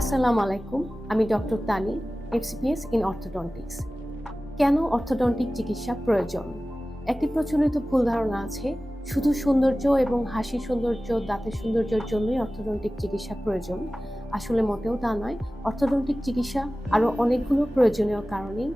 আসসালামু আলাইকুম আমি doctor Tani FCPS in orthodontics কেন অর্থোডন্টিক চিকিৎসা প্রয়োজন? একটি প্রচলিত ভুল ধারণা আছে, শুধু সৌন্দর্য এবং হাসির সৌন্দর্য, দাঁতের সৌন্দর্যের জন্যই অর্থোডন্টিক চিকিৎসা প্রয়োজন। আসলে মোটেও তা নয় অর্থোডন্টিক চিকিৎসা আরও অনেকগুলো প্রয়োজনীয় কারণেই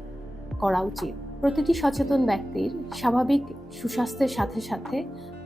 করা উচিত। প্রতিটি সচেতন ব্যক্তির স্বাভাবিক সুস্বাস্থ্যের সাথে সাথে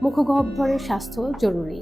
মুখগহ্বরের স্বাস্থ্য জরুরি।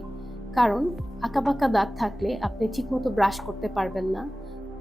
কারণ আঁকাবাঁকা দাঁত থাকলে আপনি ঠিকমতো ব্রাশ করতে পারবেন না,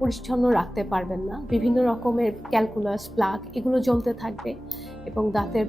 পরিচ্ছন্ন রাখতে পারবেন না, বিভিন্ন রকমের ক্যালকুলাস প্লাগ এগুলো জমতে থাকবে এবং দাঁতের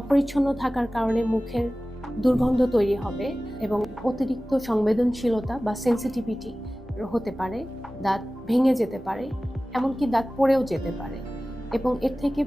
অপরিচ্ছন্ন থাকার কারণে মুখের দুর্গন্ধ তৈরি হবে এবং অতিরিক্ত সংবেদনশীলতা বা সেন্সিটিভিটি হতে পারে, দাঁত ভেঙে যেতে পারে, এমনকি দাঁত পড়েও যেতে পারে এবং এর থেকে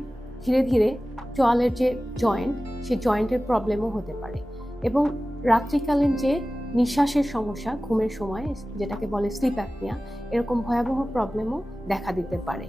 ধীরে ধীরে চোয়ালের যে জয়েন্ট সেই জয়েন্টের প্রবলেমও হতে পারে এবং রাত্রিকালীন যে নিঃশ্বাসের সমস্যা, ঘুমের সময়, যেটাকে বলে স্লিপ অ্যাপনিয়া এরকম ভয়াবহ প্রবলেমও দেখা দিতে পারে।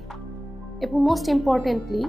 এবং মোস্ট ইম্পর্টেন্টলি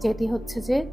যেটি হচ্ছে যে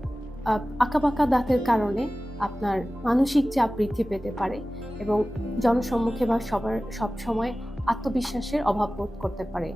আঁকাবাঁকা দাঁতের কারণে আপনার মানসিক চাপ বৃদ্ধি পেতে পারে এবং জনসম্মুখে বা সবার, সব সময় আত্মবিশ্বাসের অভাব বোধ করতে পারে।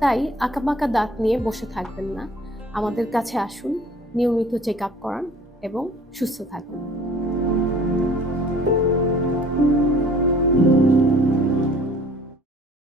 তাই আঁকাবাঁকা দাঁত নিয়ে বসে থাকবেন না। আমাদের কাছে আসুন, নিয়মিত চেক আপ করান এবং সুস্থ থাকুন।